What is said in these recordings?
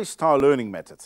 iStar learning method.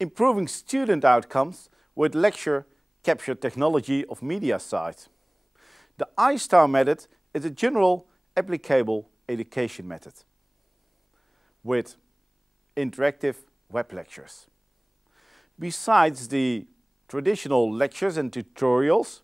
Improving student outcomes with lecture capture technology of Mediasite. The iStar method is a general applicable education method with interactive web lectures. Besides the traditional lectures and tutorials,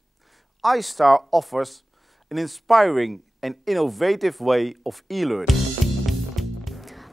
iStar offers an inspiring and innovative way of e-learning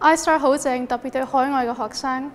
iStar 好正，特别对海外嘅学生。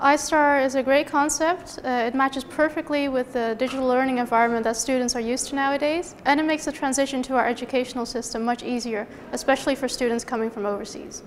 iStar is a great concept. Uh, it matches perfectly with the digital learning environment that students are used to nowadays, and it makes the transition to our educational system much easier, especially for students coming from overseas.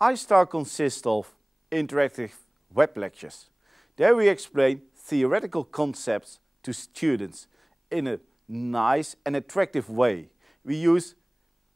iStar consists of interactive web lectures. There we explain theoretical concepts to students in a nice and attractive way. We use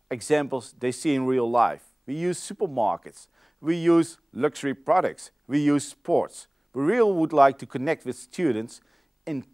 examples they see in real life. We use supermarkets. We use luxury products. We use sports. We really would like to connect with students in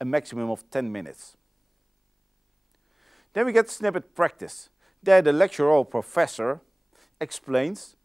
a maximum of 10 minutes. Then we get snippet practice. There the lecturer or professor explains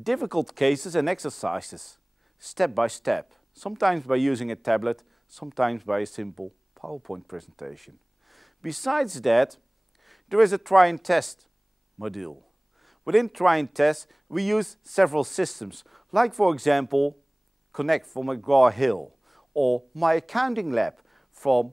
difficult cases and exercises, step by step, sometimes by using a tablet, sometimes by a simple PowerPoint presentation. Besides that, there is a try and test module. Within try and test, we use several systems, like for example, Connect from McGraw Hill, or My Accounting Lab from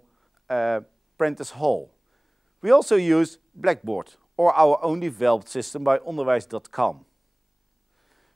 uh, Prentice Hall. We also use Blackboard, or our own developed system by onderwijs.com.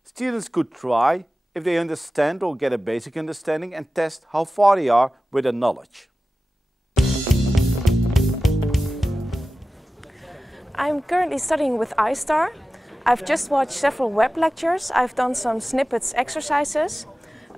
Students could try if they understand or get a basic understanding and test how far they are with their knowledge. I'm currently studying with iStar. I've just watched several web lectures. I've done some snippets exercises.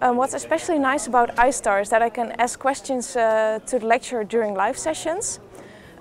Um, what's especially nice about iStar is that I can ask questions uh, to the lecturer during live sessions.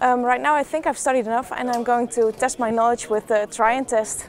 Um, right now I think I've studied enough and I'm going to test my knowledge with the try and test.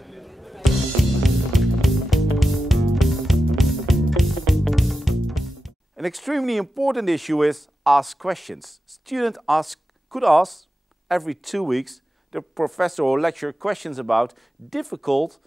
An extremely important issue is ask questions. Students ask, could ask every two weeks the professor or lecturer questions about difficult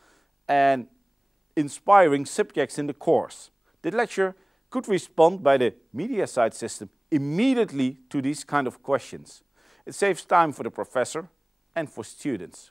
and inspiring subjects in the course. The lecturer could respond by the Mediasite system immediately to these kind of questions. It saves time for the professor and for students.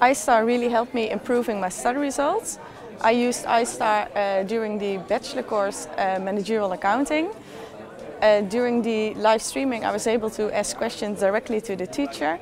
iStar really helped me improving my study results. I used iStar uh, during the bachelor course uh, Managerial Accounting uh, during the live streaming I was able to ask questions directly to the teacher.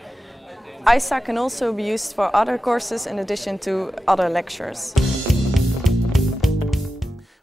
iStar can also be used for other courses in addition to other lectures.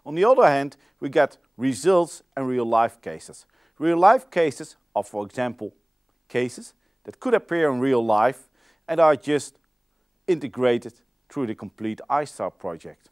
On the other hand, we get results and real life cases. Real life cases are, for example, cases that could appear in real life and are just integrated through the complete iStar project.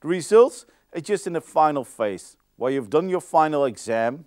The results are just in the final phase, where you've done your final exam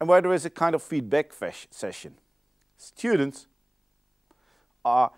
and where there is a kind of feedback session. Students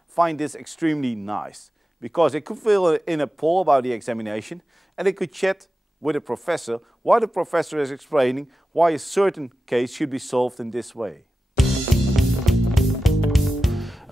find this extremely nice because they could fill in a poll about the examination and they could chat with a professor while the professor is explaining why a certain case should be solved in this way.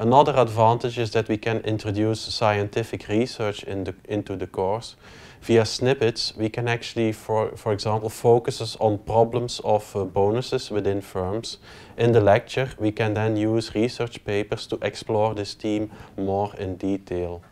Another advantage is that we can introduce scientific research in the, into the course. Via snippets, we can actually, for, for example, focus on problems of uh, bonuses within firms. In the lecture, we can then use research papers to explore this theme more in detail.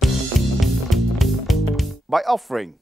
By offering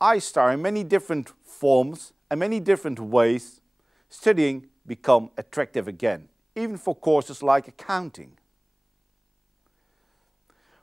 iStar in many different forms and many different ways, studying become attractive again, even for courses like accounting.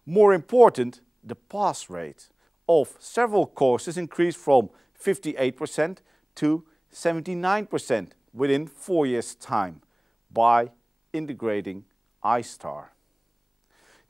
More important, the pass rate of several courses increased from 58% to 79% within four years' time by integrating iStar.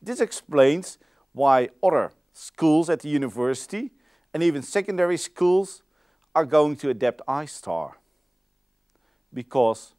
This explains why other schools at the university and even secondary schools are going to adapt iStar because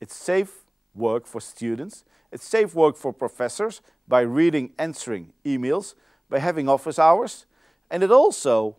it's safe work for students, it's safe work for professors by reading, answering emails, by having office hours, and it also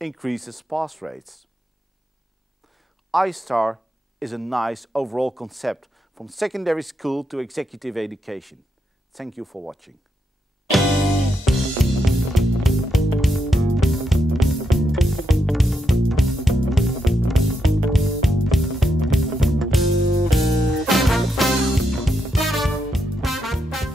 increases pass rates. iStar is a nice overall concept from secondary school to executive education. Thank you for watching.